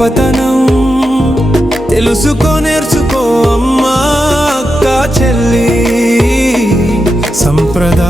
గొప్పతనం. తెలుసుకో నేర్చుకో అమ్మా అక్క చెల్లి. సంప్రదాయ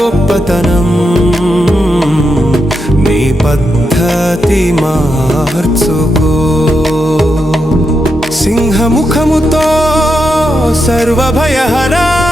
గొప్పతనం. నీ పద్ధతి మార్చుకో. సింహముఖముతో సర్వభయహరా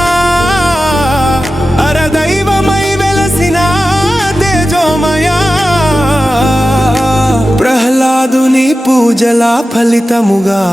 పూజల ఫలితముగా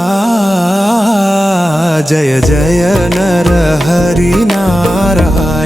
జయ జయ నర హరి నారాయణ.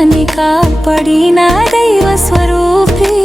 ధర్మాన్ని కాపాడిన దైవ స్వరూపి.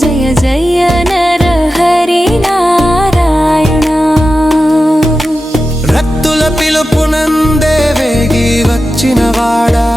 జయ జయ నర హరి నారాయణ. రక్తుల పిలుపునందే వేగి వచ్చిన వాడా.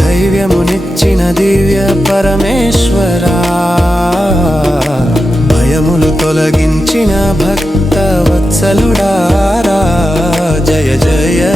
దైవ్యమునిచ్చిన దివ్య పరమేశ్వరా. భయములు తొలగించిన భక్త వత్సలుడారా జయ జయ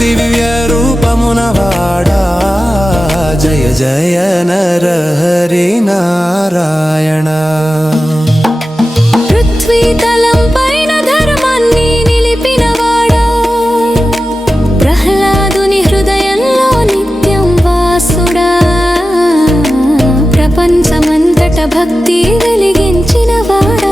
దివ్య రూపమునవాడా జయ జయ నర హరి నారాయణ.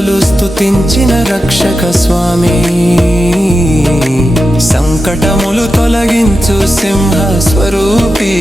రుద్రాదులు స్థుతించిన రక్షక స్వామి. సంకటములు తొలగించు సింహ స్వరూపీ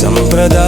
సంప్రదాయ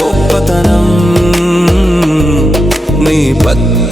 గొప్పతనం. నీ పత్